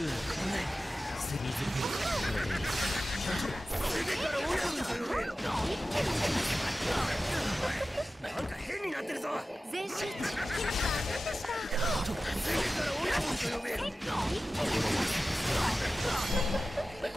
空を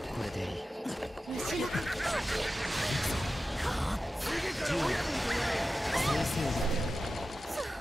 これで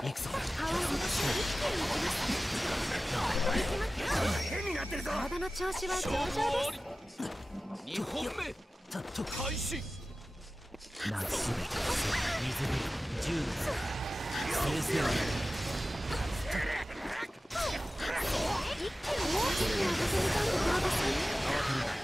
しょう変になってるぞ体の調子は上々ですあり2本目たっと開始なすべて水ぶり銃先生は一気に大きく上げてみたいところです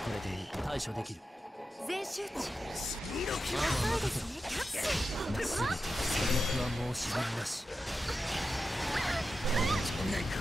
これでいい対処できる全集中急うですね。キャすぐは申し。分なしないか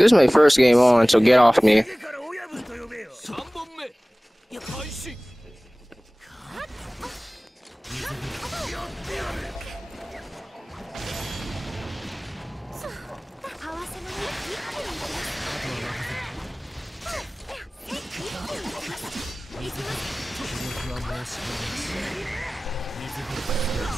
This is my first game on, so get off me.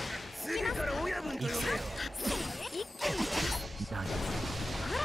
次から親分と呼べよ一かにほら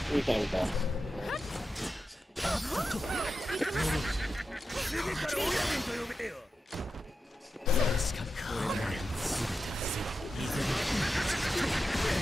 空見た見次から親分と呼べよ。確かに俺全てを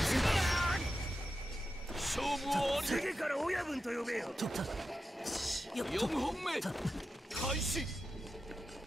せい勝負を終わり次から親分と。呼べよ読む本命開始。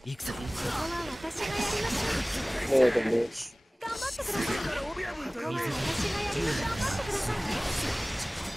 行くぞ。ここは私がやりましょうす頑張ってくださいここは私がやります頑張ってください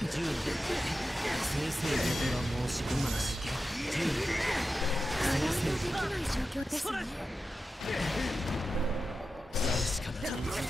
10年先生の申し込まなし10年何もできない状況ですねしかない10年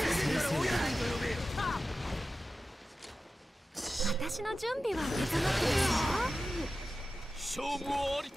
先生私の準備は整ってるよ。勝負あり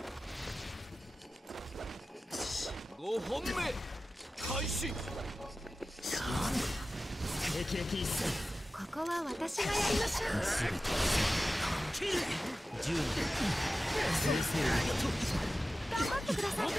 5本目開始。敵役一戦ここは私がやりましょう。全て銃先生頑張ってください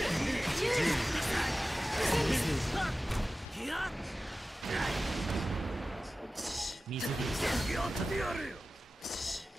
水ぶりやってやるよ私の準備は整ってますよ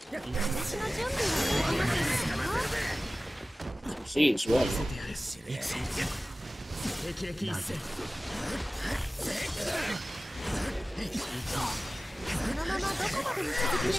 He's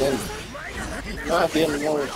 in. Not the only one.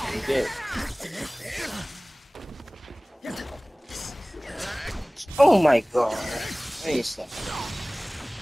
Oh my god.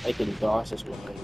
I can boss this one right.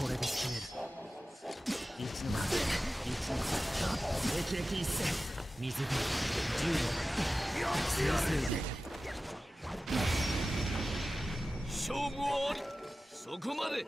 これで決めるいつの間にいつの敵役一戦水ぶり銃先生勝負ありそこまで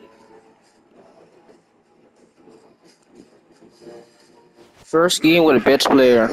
First game with a bitch player.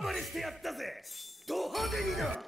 大暴れしてやったぜド派手にな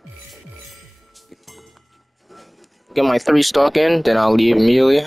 Get my three stock in, then I'll leave immediately.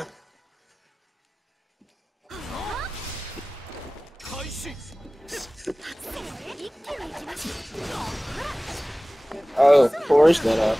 開始一気に行きましょ Oh, of course, that uh,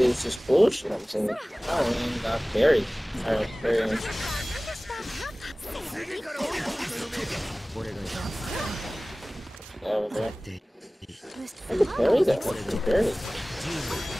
is just bullshit. I'm saying, oh, buried. Over there. I'm bury that. I'm bury it.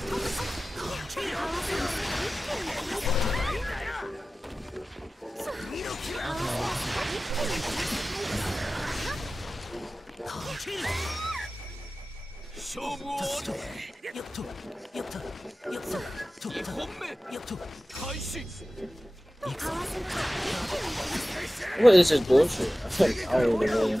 What is this bullshit? I feel like I don't really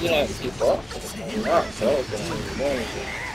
You keep up. I'm not so good.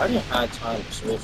I didn't have time to switch.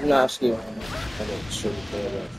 I'm not scared. I didn't shoot it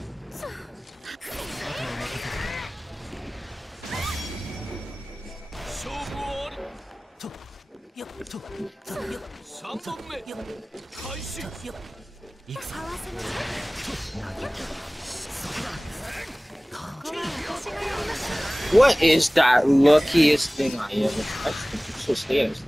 what is that luckiest thing I ever I so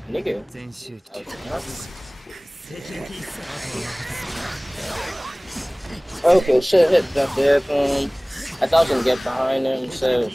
nigga. Okay, shit hit the dead I thought I was get behind him, so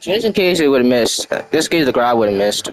Just in case it would have missed. This case the crowd would have missed.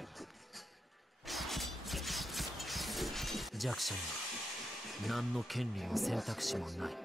弱者には何の権利も選択肢もない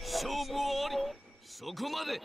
勝負を終わりそこまで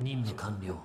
任務完了。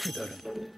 くだらん。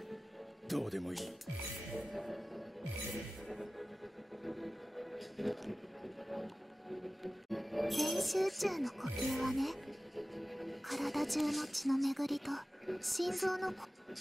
集中の呼吸はね体中の血の巡りと心臓のこ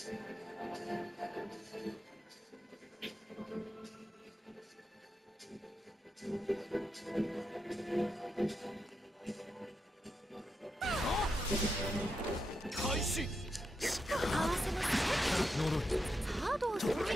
開始。合わせます呪いさあどうぞ合わせ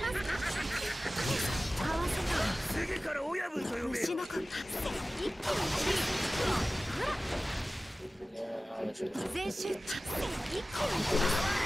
ます次から親分と呼べ虫の子一気に全集中一気に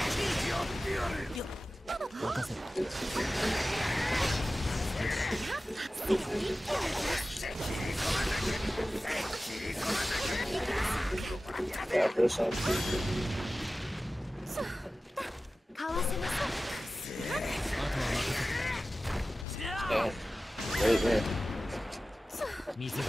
水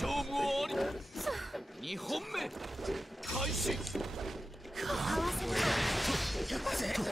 勝負をあり本目開始。合わせた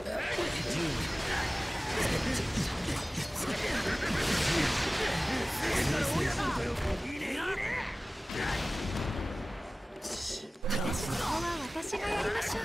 私のは私がやりましょう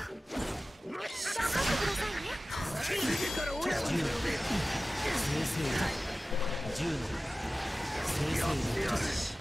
頑張ってくださいね先生10の先生の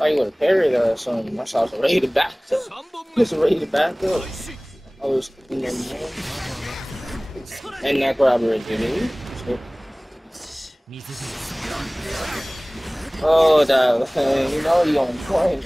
I you would have parried that uh, or something. I was ready to back up. Just ready to back up. I was, you know, and that grabber right Oh, that, you know you on point.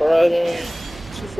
Alright, あり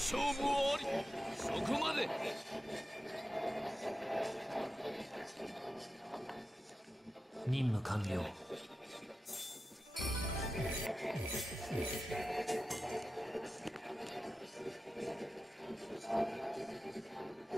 そこまで任務完了。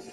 開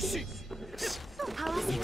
始合わせ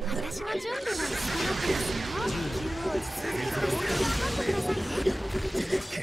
私の準備は整ってますよ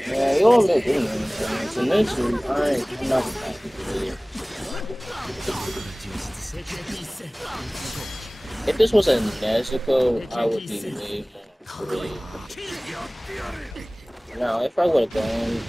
Yeah, you don't make any anything. So next week, If this was a Nezuko, I would be way more. Now, if I would've gone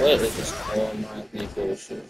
Wait, this all my bullshit.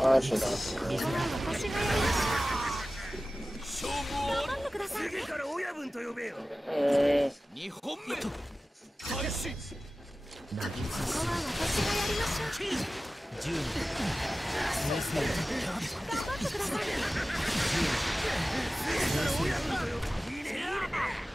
あしだ次から親分と呼べよ。ええー。二本目と開始。ここは私がやりましょう。十人先生頑張ってください十人先生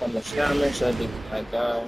Kalau sekarang saya di agak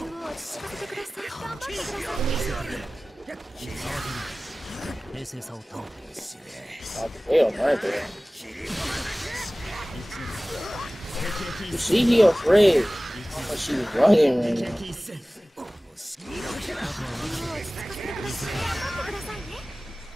剣を落ち着かせてください頑張ってください冷静さを保つあっ絵はないこれ You see he afraid but she's running right now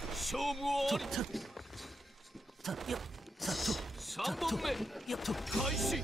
勝負を3本目開始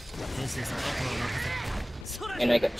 And I got the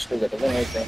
right there.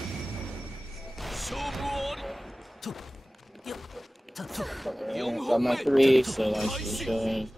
Got my three, so I should be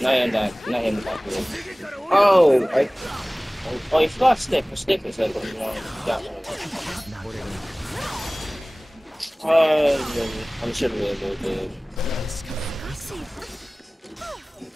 Not him that, not him that. Oh, I. Oh, he forgot stick. A stick is like one. Uh, I'm sure we'll do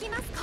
きますか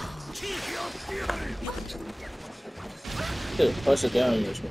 这个开始这样有什么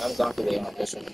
？I'm going to be on this one.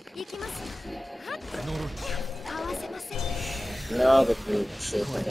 Now the group should come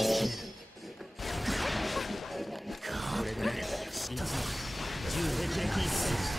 10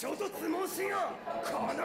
諸突申しよこの胸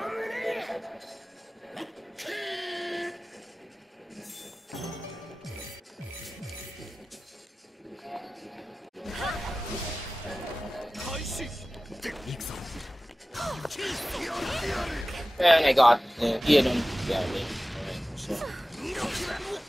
えー、ね、ガーって、ピエロに行ってやる。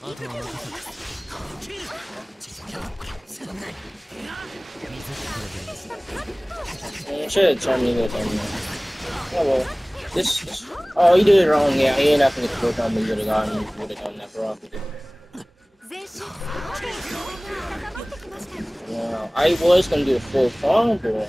あとは任せます。Should have. Oh well. This. Oh, did it wrong. Yeah, he ain't after to click on me. Would have gotten. Would have done that wrong. Yeah, I was gonna do a full song, but.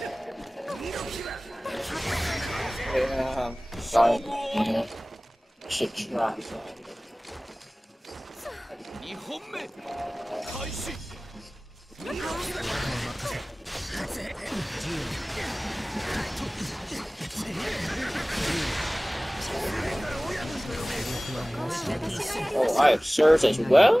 Oh, I have served as well?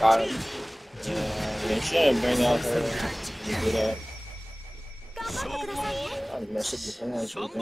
Got him. Yeah, they should bring out her do that. I mess up the plan so we can.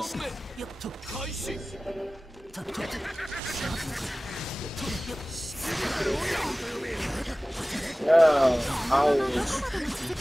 I was.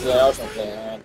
Yeah, I was okay, man.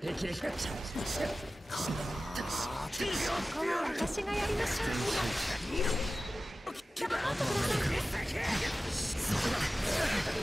ここは私がやりましょう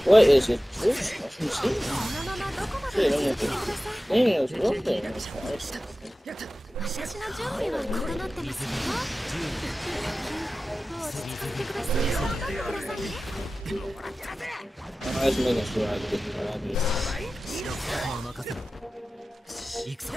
What is it? This fucking steam? Shit, I'm gonna Dang, it was broken. I'm just making sure I get what I need. 行くぞ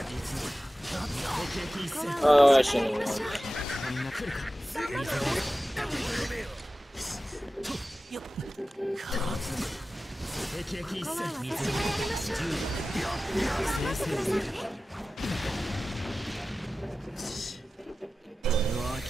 ああ、死ぬ。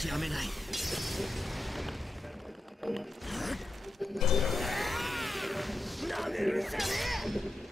諦めないなめるんじゃね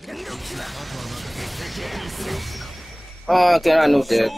えあとはまだ敵一戦 Oh, okay, I know that.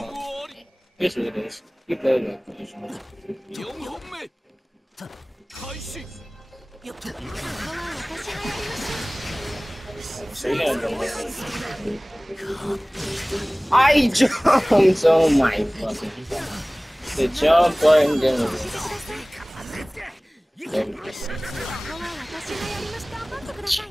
Yes, it is. You play that. I jumped! Oh my fucking The jump button didn't work.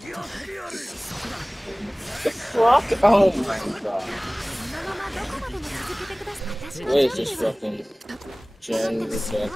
うここは私がやりました頑張ってくださいね次から親分と呼べよ fuck? Oh my god. このままどこまでも続けてください私の What is 準 this 備は fucking 整っ gen てま with すよ that?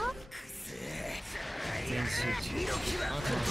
全集中あとは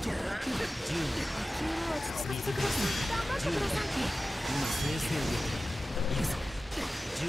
キューブを落ち着かせてください頑張ってくださいね今先生を行くぞ10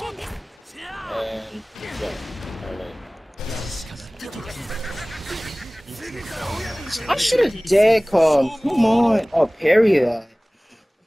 And yeah. Alright. I should have dead called. Come on. Oh, parry that.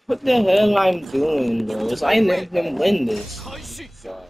What the hell I'm doing, bro? Is I let them win this. God.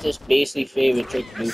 Just basically favorite trick to.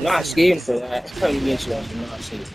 Not skating for that. I'm not skating.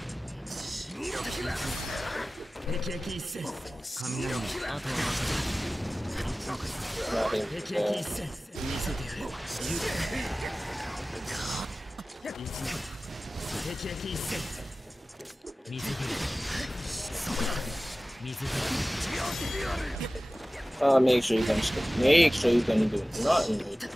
Uh, make sure you can make sure you can do it. Not nothing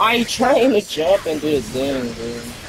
I trying to jump and do the thing, dude.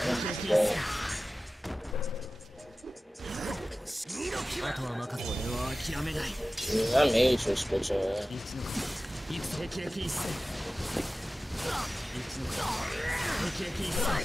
That mage was bitch ass.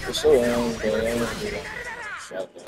We're still in, but I don't do that. Shotgun.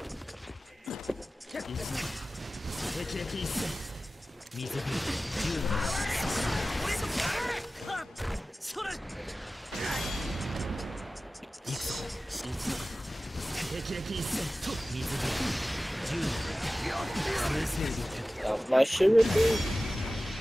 Uh, my shit would be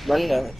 running.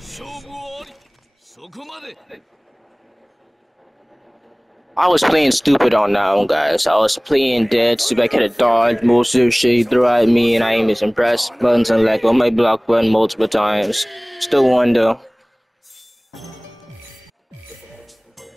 I was playing stupid on that one, guys. I was playing dead, stupid. I could have dodged most of the shit he threw at me, and I even impressed. press buttons and like on my block button multiple times. Still won, though.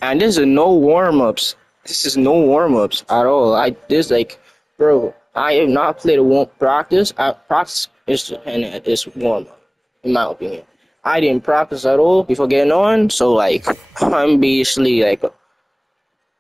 And this is no warm ups. This is no warm ups at all. I this like, bro. I have not played a warm practice. I practice is and it's warm up, in my opinion. I didn't practice at all before getting on, so like I'm basically like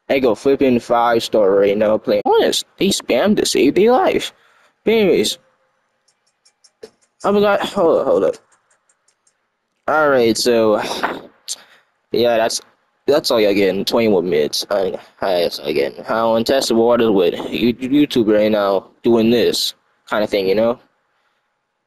I go flipping five star right now playing. Honest, they spam to save their life. But anyways, I forgot. Hold up, hold up. All right, so yeah, that's that's all you're getting. 21 minutes. I, that's all getting. How untested waters with you- YouTube right now doing this kind of thing, you know.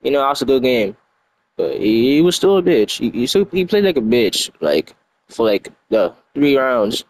You know, that's a good game, but he, he was still a bitch. He, he still he played like a bitch, like for like the three rounds.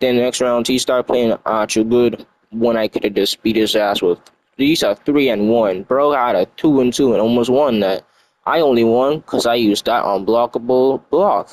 Then the next round he started playing actual good. One I could have just beat his ass with. These are three and one. Bro had a two and two and almost won that. I only won because I used that unblockable block,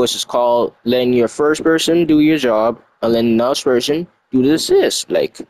which is called letting your first person do your job and letting the next person do the assist. Like,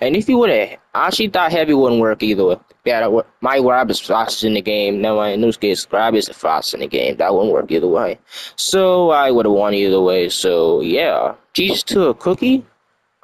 and if you would have, actually thought heavy wouldn't work either. Yeah, my grab is fastest in the game. Now my news case grab is fastest in the game. That wouldn't work either way. So I would have won either way. So yeah, Jesus to a cookie.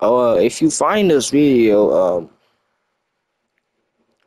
Uh, if you find this video, um,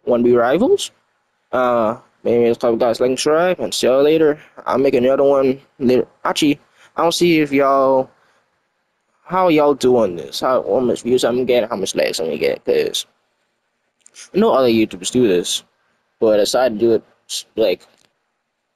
to be rivals? Uh, maybe it's time guys like and and see y'all later. I'll make another one later. Actually, I'll see if y'all how y'all doing this. How, how much views I'm getting, how much likes I'm gonna get, cause no other YouTubers do this, but I decided to do it like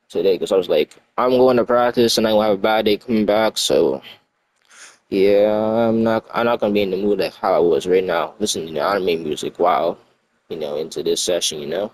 today because I was like, I'm going to practice and I will have a bad day coming back, so yeah, I'm not I'm not gonna be in the mood like how I was right now, listening to anime music while you know into this session, you know.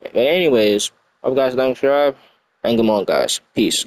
But anyways, hope you guys like, subscribe, and come on, guys, peace.